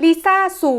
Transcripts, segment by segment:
ลิซ่าซู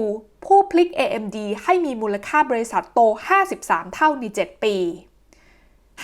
ผู้พลิก AMD ให้มีมูลค่าบริษัทโต 53 เท่าใน 7 ปี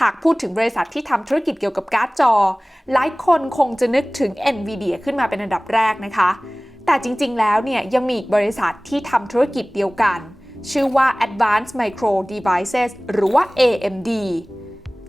หากพูดถึงบริษัทที่ทำธุรกิจเกี่ยวกับการ์ดจอ หลายคนคงจะนึกถึง NVIDIA ขึ้นมาเป็นอันดับแรกนะคะ แต่จริงๆ แล้วเนี่ยยังมีอีกบริษัทที่ทำธุรกิจเดียวกัน ชื่อว่า Advanced Micro Devices หรือว่า AMD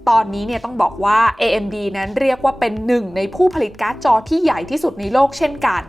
ตอนนี้เนี่ยต้องบอกว่า AMD นั้นเรียกว่าเป็นหนึ่งในผู้ผลิตการ์ดจอที่ใหญ่ที่สุดในโลกเช่นกัน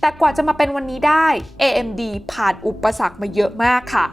แต่กว่าจะมาเป็นวันนี้ได้ AMD ผ่านอุปสรรคมาเยอะมากค่ะ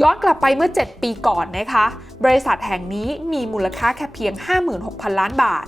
ย้อนกลับไปเมื่อ 7 ปีก่อนนะคะ บริษัทแห่งนี้มีมูลค่าแค่เพียง 56,000 ล้านบาท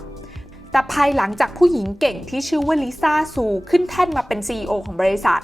แต่ภายหลังจากผู้หญิงเก่งที่ชื่อว่าลิซ่าซูขึ้นแท่นมาเป็น CEO ของบริษัท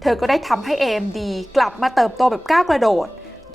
เธอก็ได้ทำให้ AMD กลับมาเติบโตแบบก้าวกระโดด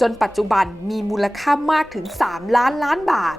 จนปัจจุบันมีมูลค่ามากถึง 3 ล้านล้านบาท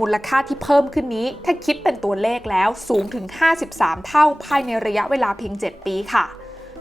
มูลค่าที่เพิ่มขึ้นนี้ ถ้าคิดเป็นตัวเลขแล้วสูงถึง 53 เท่าภายในระยะเวลาเพียง 7 ปีค่ะ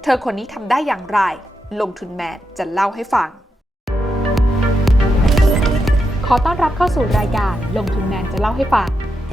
เธอคนนี้ทำได้อย่างไร ลงทุนแมนจะเล่าให้ฟัง ขอต้อนรับเข้าสู่รายการลงทุนแมนจะเล่าให้ฟัง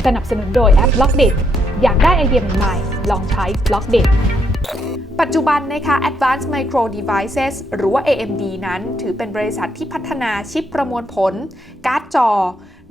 สนับสนุนโดยแอป b ล็อกเด็อยากได้ไอเดียใหม่ๆลองใช้ b ล็อกเด็ปัจจุบันนะคะ Advanced Micro Devices หรือว่า AMD นั้น ถือเป็นบริษัทที่พัฒนาชิปประมวลผล การ์ดจอ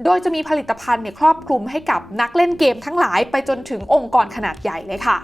โดยจะมีผลิตภัณฑ์เนี่ยครอบคลุมให้กับนักเล่นเกมทั้งหลายไปจนถึงองค์กรขนาดใหญ่เลยค่ะ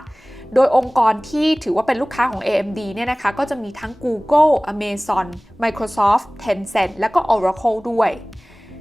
โดยองค์กรที่ถือว่าเป็นลูกค้าของ AMD เนี่ยนะคะ ก็จะมีทั้ง Google, Amazon, Microsoft, Tencent และก็ Oracle ด้วย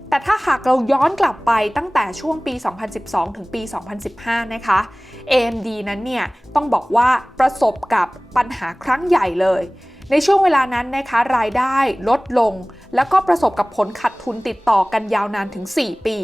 แต่ถ้าหากเราย้อนกลับไปตั้งแต่ช่วงปี 2012 ถึงปี 2015 นะคะ AMD นั้นเนี่ยต้องบอกว่าประสบกับปัญหาครั้งใหญ่เลย ในช่วงเวลานั้นนะคะรายได้ลดลง แล้วก็ประสบกับผลขาดทุนติดต่อกันยาวนานถึง 4 ปี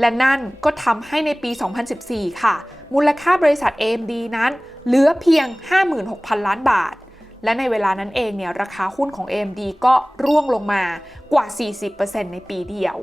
และนั่นก็ทำให้ในปี 2014 ค่ะ มูลค่าบริษัท AMD นั้น เหลือเพียง 56,000 ล้านบาท และในเวลานั้นเองเนี่ยราคาหุ้นของ AMD ก็ร่วงลงมากว่า 40%ในปีเดียว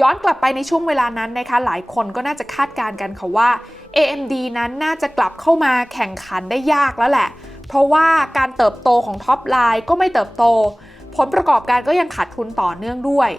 ย้อนกลับไปในช่วงเวลานั้นนะคะ หลายคนก็น่าจะคาดการณ์กันค่ะว่า AMD นั้นน่าจะกลับเข้ามาแข่งขันได้ยากแล้วแหละ เพราะว่าการเติบโตของท็อปไลน์ก็ไม่เติบโต ผลประกอบการก็ยังขาดทุนต่อเนื่องด้วย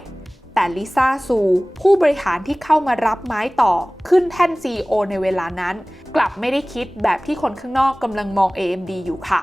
แต่ลิซ่าซู ผู้บริหารที่เข้ามารับไม้ต่อขึ้นแท่น CEO ในเวลานั้น กลับไม่ได้คิดแบบที่คนข้างนอกกำลังมอง AMD อยู่ค่ะ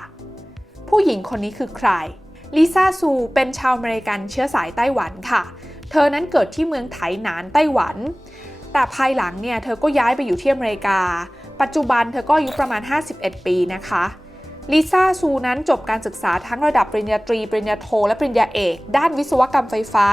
ผู้หญิงคนนี้คือใครลิซ่าซูเป็นชาวอเมริกันเชื้อสายไต้หวันค่ะ เธอนั้นเกิดที่เมืองไถหนานไต้หวัน แต่ภายหลังเนี่ยเธอก็ย้ายไปอยู่ที่อเมริกา ปัจจุบันเธอก็อายุประมาณ 51 ปีนะคะ ลิซ่าซูนั้นจบการศึกษาทั้งระดับปริญญาตรี ปริญญาโท และปริญญาเอก ด้านวิศวกรรมไฟฟ้า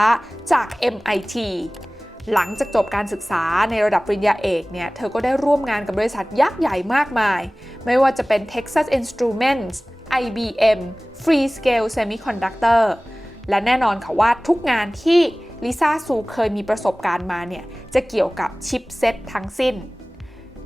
จาก MIT หลังจากจบการศึกษาในระดับปริญญาเอกเนี่ย เธอก็ได้ร่วมงานกับบริษัทยักษ์ใหญ่มากมาย ไม่ว่าจะเป็น Texas Instruments IBM Freescale Semiconductor และแน่นอนค่ะว่าทุกงานที่ลิซ่าซูเคยมีประสบการณ์มาเนี่ย จะเกี่ยวกับชิปเซตทั้งสิ้น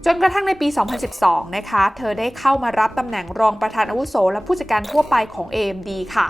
จนกระทั่งในปี 2012 นะคะ เธอได้เข้ามารับตำแหน่งรองประธานอาวุโส และผู้จัดการทั่วไปของ AMD ค่ะ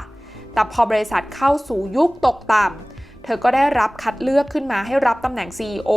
แต่พอบริษัทเข้าสู่ยุคตกต่ำ เธอก็ได้รับคัดเลือกขึ้นมาให้รับตำแหน่ง CEO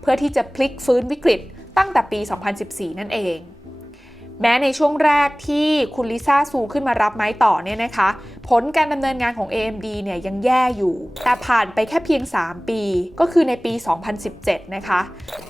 เพื่อที่จะพลิกฟื้นวิกฤตตั้งแต่ปี 2014 นั่นเอง แม้ในช่วงแรกที่คุณลิซ่าซูขึ้นมารับไม้ต่อเนี่ยนะคะ ผลการดำเนินงานของ AMD เนี่ยยังแย่อยู่ แต่ผ่านไปแค่เพียง 3 ปี ก็คือในปี 2017 นะคะ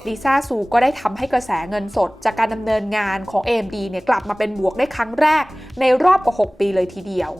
ลิซ่าซูก็ได้ทำให้กระแสเงินสด จากการดำเนินงานของ AMD เนี่ยกลับมาเป็นบวกได้ครั้งแรก ในรอบกว่า 6 ปีเลยทีเดียว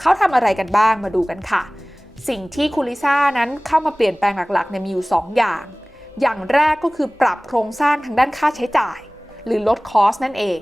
เขาทำอะไรกันบ้างมาดูกันค่ะ สิ่งที่คุณลิซ่านั้นเข้ามาเปลี่ยนแปลงหลักๆเนี่ยมีอยู่ 2 อย่าง อย่างแรกก็คือปรับโครงสร้างทางด้านค่าใช้จ่าย หรือลดคอสนั่นเอง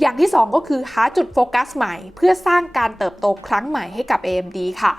อย่างที่ 2 ก็คือหาจุดโฟกัสใหม่ เพื่อสร้างการเติบโตครั้งใหม่ให้กับ AMD ค่ะ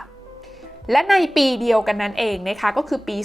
และในปีเดียวกันนั้นเองนะคะก็คือปี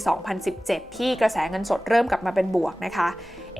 2017 ที่กระแสเงินสดเริ่มกลับมาเป็นบวกนะคะ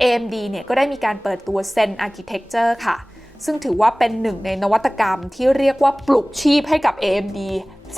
AMD เนี่ยก็ได้มีการเปิดตัว Zen Architecture ค่ะ ซึ่งถือว่าเป็นหนึ่งในนวัตกรรมที่เรียกว่าปลุกชีพให้กับ AMD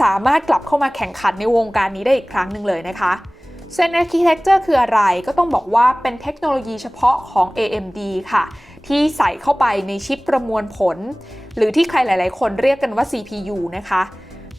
สามารถกลับเข้ามาแข่งขันในวงการนี้ได้อีกครั้งหนึ่งเลยนะคะ Zen Architecture คืออะไรก็ต้องบอกว่าเป็นเทคโนโลยีเฉพาะของ AMD ค่ะ ที่ใส่เข้าไปในชิปประมวลผล หรือที่ใครหลาย ๆ คนเรียกกันว่า CPU นะคะ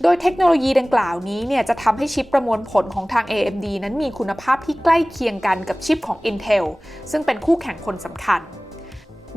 โดยเทคโนโลยีดังกล่าวนี้เนี่ยจะทำให้ชิปประมวลผลของทาง AMD นั้นมีคุณภาพที่ใกล้เคียงกันกับชิปของ Intel ซึ่งเป็นคู่แข่งคนสำคัญ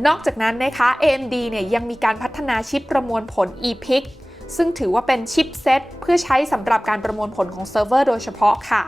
นอกจากนั้นนะคะ AMD เนี่ยยังมีการพัฒนาชิปประมวลผล EPIC ซึ่งถือว่าเป็นชิปเซตเพื่อใช้สำหรับการประมวลผลของเซิร์ฟเวอร์โดยเฉพาะค่ะ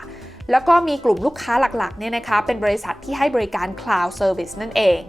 แล้วก็มีกลุ่มลูกค้าหลักๆเนี่ยนะคะเป็นบริษัทที่ให้บริการ Cloud Service นั่นเอง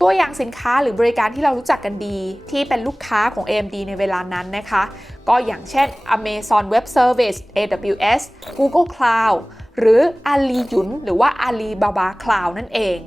ตัวอย่างสินค้าหรือบริการที่เรารู้จักกันดี ที่เป็นลูกค้าของ AMD ในเวลานั้นนะคะ ก็อย่างเช่น Amazon Web Service AWS Google Cloud หรือ Aliyun หรือว่า Alibaba Cloud นั่นเอง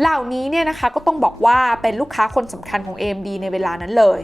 เหล่านี้เนี่ยนะคะก็ต้องบอกว่าเป็นลูกค้าคนสำคัญของ AMD ในเวลานั้นเลย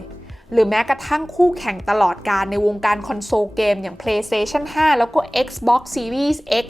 หรือแม้กระทั่งคู่แข่งตลอดการในวงการคอนโซลเกมอย่าง PlayStation 5 แล้วก็ Xbox Series X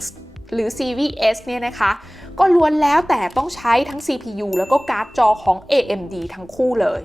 หรือ Series S เนี่ยนะคะ ก็ล้วนแล้วแต่ต้องใช้ทั้ง CPU แล้วก็การ์ดจอของ AMD ทั้งคู่เลย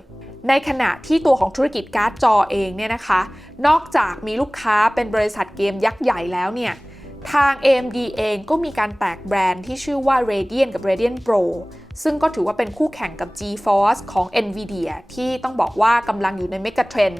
ในขณะที่ตัวของธุรกิจการ์ดจอเองเนี่ยนะคะ นอกจากมีลูกค้าเป็นบริษัทเกมยักษ์ใหญ่แล้วเนี่ย ทาง AMD เองก็มีการแตกแบรนด์ที่ชื่อว่า Radeon กับ Radeon Pro ซึ่งก็ถือว่าเป็นคู่แข่งกับ GeForce ของ NVIDIA ที่ต้องบอกว่ากำลังอยู่ในเมกะเทรน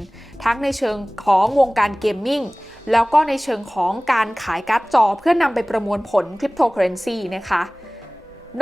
ทั้งในเชิงของวงการเกมมิ่งแล้วก็ในเชิงของการขายการ์ดจอเพื่อนำไปประมวลผลคริปโตเคอเรนซีนะคะ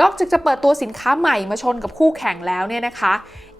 นอกจากจะเปิดตัวสินค้าใหม่มาชนกับคู่แข่งแล้วเนี่ยนะคะ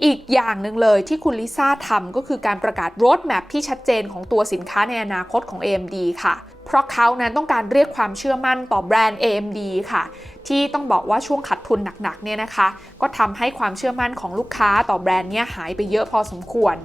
อีกอย่างหนึ่งเลยที่คุณลิซ่าทำก็คือการประกาศโรดแมพที่ชัดเจนของตัวสินค้าในอนาคตของ AMD ค่ะ เพราะเขานั้นต้องการเรียกความเชื่อมั่นต่อแบรนด์ AMD ค่ะ ที่ต้องบอกว่าช่วงขัดทุนหนักๆเนี่ยนะคะ ก็ทำให้ความเชื่อมั่นของลูกค้าต่อแบรนด์เนี่ยหายไปเยอะพอสมควร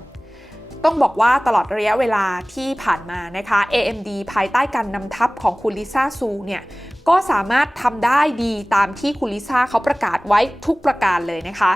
ต้องบอกว่าตลอดระยะเวลาที่ผ่านมานะคะ AMD ภายใต้การนำทัพของคุณลิซ่าซูเนี่ยก็สามารถทำได้ดีตามที่คุณลิซ่าเขาประกาศไว้ทุกประการเลยนะคะ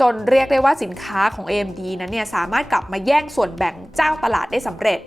จนเรียกได้ว่าสินค้าของ AMD นั้นเนี่ยสามารถกลับมาแย่งส่วนแบ่งเจ้าตลาดได้สำเร็จ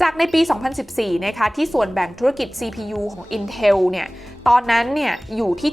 จากในปี 2014 นะคะที่ส่วนแบ่งธุรกิจ CPU ของ Intel เนี่ยตอนนั้นเนี่ยอยู่ที่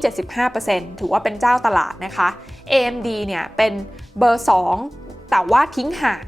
75%ถือว่าเป็นเจ้าตลาดนะคะ AMD เนี่ยเป็นเบอร์ 2 แต่ว่าทิ้งห่าง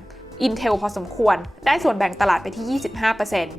Intel พอสมควร ได้ส่วนแบ่งตลาดไปที่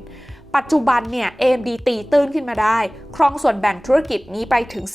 25%ปัจจุบันเนี่ย AMD ตีตื้นขึ้นมาได้ ครองส่วนแบ่งธุรกิจนี้ไปถึง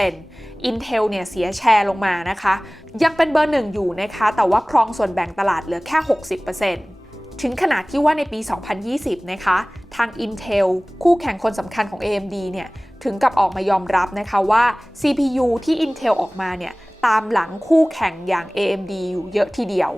40% Intel เนี่ยเสียแชร์ลงมานะคะ ยังเป็นเบอร์หนึ่งอยู่นะคะ แต่ว่าครองส่วนแบ่งตลาดเหลือแค่ 60% ถึงขนาดที่ว่าในปี 2020 นะคะ ทาง Intel คู่แข่งคนสำคัญของ AMD เนี่ย ถึงกับออกมายอมรับนะคะว่า CPU ที่ Intel ออกมาเนี่ย ตามหลังคู่แข่งอย่าง AMD อยู่เยอะทีเดียว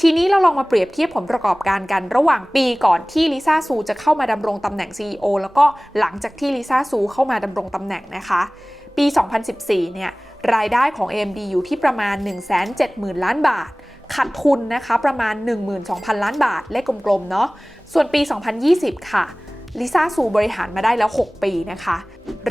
ทีนี้เราลองมาเปรียบเทียบผลประกอบการกันระหว่างปีก่อนที่ลิซ่าซูจะเข้ามาดำรงตำแหน่ง CEO แล้วก็หลังจากที่ลิซ่าซูเข้ามาดำรงตำแหน่งนะคะ ปี 2014 เนี่ย รายได้ของ AMD อยู่ที่ประมาณ 170,000 ล้านบาท ขาดทุนนะคะประมาณ 12,000 ล้านบาท เลขกลมๆ เนาะ ส่วนปี 2020 ค่ะลิซ่าซูบริหารมาได้แล้ว 6 ปีนะคะ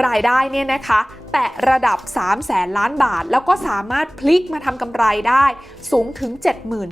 รายได้เนี่ยนะคะ แตะระดับ 3 แสนล้านบาท แล้วก็สามารถพลิกมาทำกำไรได้สูงถึง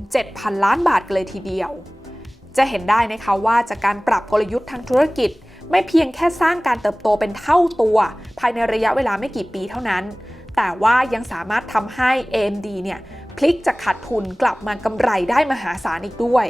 77,000 ล้านบาทกันเลยทีเดียว จะเห็นได้นะคะว่าจากการปรับกลยุทธ์ทางธุรกิจ ไม่เพียงแค่สร้างการเติบโตเป็นเท่าตัว ภายในระยะเวลาไม่กี่ปีเท่านั้น แต่ว่ายังสามารถทำให้ AMD เนี่ยพลิกจากขาดทุนกลับมากำไรได้มหาศาลอีกด้วย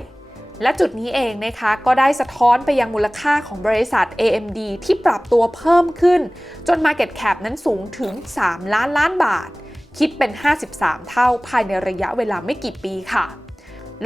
และจุดนี้เองนะคะก็ได้สะท้อนไปยังมูลค่าของบริษัท AMD ที่ปรับตัวเพิ่มขึ้น จน Market Cap นั้นสูงถึง 3 ล้านล้านบาท คิดเป็น 53 เท่าภายในระยะเวลาไม่กี่ปีค่ะ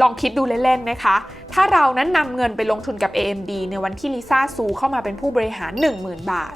ลองคิดดูเล่นๆนะคะ ถ้าเรานั้นนำเงินไปลงทุนกับ AMD ในวันที่ลิซ่าซูเข้ามาเป็นผู้บริหาร 10,000 บาท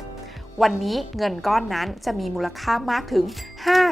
วันนี้เงินก้อนนั้นจะมีมูลค่ามากถึง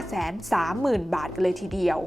530,000 บาทกันเลยทีเดียว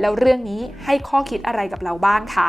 แล้วเรื่องนี้ให้ข้อคิดอะไรกับเราบ้างคะ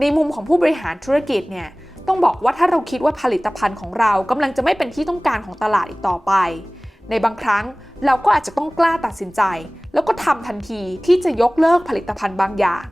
ในมุมของผู้บริหารธุรกิจเนี่ยต้องบอกว่าถ้าเราคิดว่าผลิตภัณฑ์ของเรากำลังจะไม่เป็นที่ต้องการของตลาดอีกต่อไป ในบางครั้งเราก็อาจจะต้องกล้าตัดสินใจ แล้วก็ทำทันทีที่จะยกเลิกผลิตภัณฑ์บางอย่าง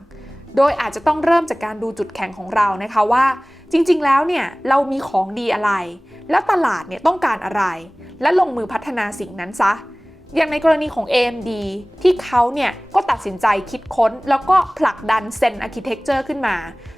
โดยอาจจะต้องเริ่มจากการดูจุดแข็งของเรานะคะว่า จริงๆ แล้วเนี่ยเรามีของดีอะไร แล้วตลาดเนี่ยต้องการอะไร และลงมือพัฒนาสิ่งนั้นซะ อย่างในกรณีของ AMD ที่เขาเนี่ยก็ตัดสินใจคิดค้น แล้วก็ผลักดัน Zen Architecture ขึ้นมา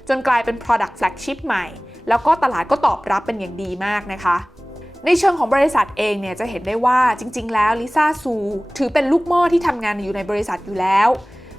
จนกลายเป็น Product Flagship ใหม่ แล้วก็ตลาดก็ตอบรับเป็นอย่างดีมากนะคะในเชิงของบริษัทเองเนี่ยจะเห็นได้ว่าจริง ๆ แล้วลิซ่าซูถือเป็นลูกหม้อที่ทำงานอยู่ในบริษัทอยู่แล้ว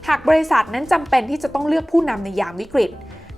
หากบริษัทนั้นจำเป็นที่จะต้องเลือกผู้นำในยามวิกฤต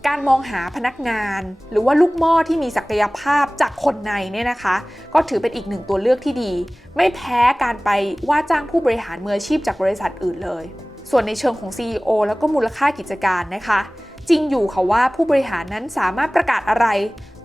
การมองหาพนักงาน หรือว่าลูกหม้อที่มีศักยภาพจากคนในเนี่ยนะคะ ก็ถือเป็นอีกหนึ่งตัวเลือกที่ดี ไม่แพ้การไปว่าจ้างผู้บริหารมืออาชีพจากบริษัทอื่นเลย ส่วนในเชิงของ CEO แล้วก็มูลค่ากิจการนะคะ จริงอยู่ค่ะว่าผู้บริหารนั้นสามารถประกาศอะไร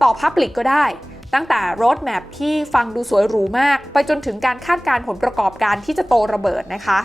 ต่อ Public ก็ได้ ตั้งแต่ road map ที่ฟังดูสวยหรูมาก ไปจนถึงการคาดการผลประกอบการที่จะโตระเบิดนะคะ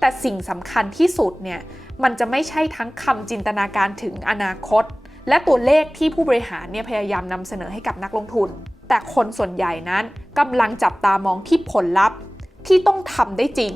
แต่สิ่งสำคัญที่สุดเนี่ย มันจะไม่ใช่ทั้งคำจินตนาการถึงอนาคต และตัวเลขที่ผู้บริหารเนี่ยพยายามนำเสนอให้กับนักลงทุน แต่คนส่วนใหญ่นั้นกำลังจับตามองที่ผลลัพธ์ที่ต้องทำได้จริง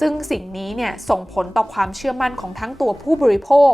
ซึ่งสิ่งนี้เนี่ยส่งผลต่อความเชื่อมั่นของทั้งตัวผู้บริโภค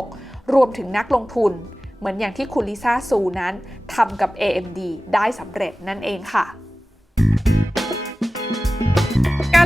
รวมถึงนักลงทุน เหมือนอย่างที่คุณลิซ่าซูนั้นทำกับ AMD ได้สำเร็จนั่นเองค่ะ